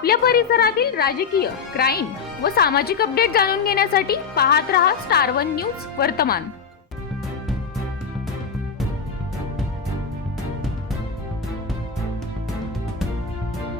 आपल्या परिसरातील राजकीय क्राईम व सामाजिक अपडेट जाणून घेण्यासाठी पाहत रहा स्टार वन न्यूज वर्तमान.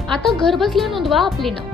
आता घर बसल्या नोंदवा आपले नाव.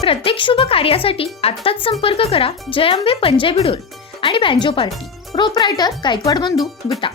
प्रत्येक शुभ कार्यासाठी आत्ताच संपर्क करा जयांबे पंजाबी डोल आणि बँजो पार्टी प्रोपरायटर गायकवाड बंधू विटा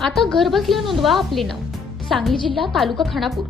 आता घर बसल्या नोंदवा आपले नाव. सांगली जिल्हा तालुका खानापूर.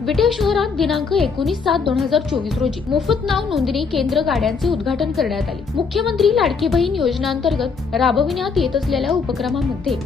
विटे शहरात दिनांक एकोणीस सात दोन हजार चोवीस रोजी मोफत नाव नोंदणी केंद्र गाड्यांचे उद्घाटन करण्यात आले. मुख्यमंत्री लाडकी बहीण योजनांतर्गत राबविण्यात येत असलेल्या उपक्रमामध्ये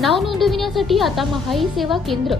नाव नोंदविण्यासाठी आता महाई सेवा केंद्र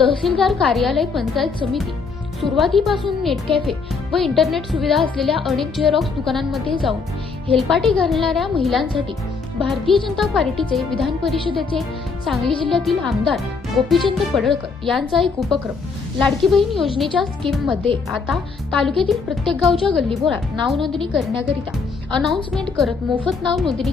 तहसीलदार कार्यालय पंचायत समिती सुरुवातीपासून नेट कॅफे व इंटरनेट सुविधा असलेल्या अनेक झेरॉक्स दुकानांमध्ये जाऊन हेलपाटी घालणाऱ्या महिलांसाठी भारतीय जनता पार्टीचे विधान परिषदेचे सांगली जिल्ह्यातील आमदार गोपीचंद पडळकर यांचा एक उपक्रम लाडकी बहीण योजनेच्या स्कीममध्ये आता तालुक्यातील प्रत्येक गावच्या गल्लीबोळात नाव नोंदणी करण्याकरिता अनाउन्समेंट करत मोफत नाव नोंदणी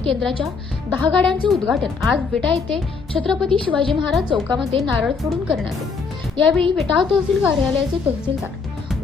केंद्राच्या दहा गाड्यांचे उद्घाटन आज विटा येथे छत्रपती शिवाजी महाराज चौकामध्ये नारळ फोडून करण्यात आले. यावेळी विटा तहसील कार्यालयाचे तहसीलदार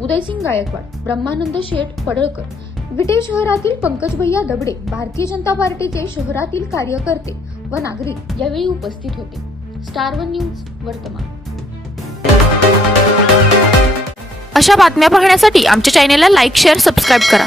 उदयसिंग गायकवाड ब्रह्मानंद शेठ पडळकर विटे शहरातील पंकज भैया दबडे भारतीय जनता पार्टीचे शहरातील कार्यकर्ते व नागरिक यावेळी उपस्थित होते. स्टार वन न्यूज वर्तमान. अशा बातम्या पाहण्यासाठी आमच्या चॅनेलला लाईक शेअर सबस्क्राईब करा.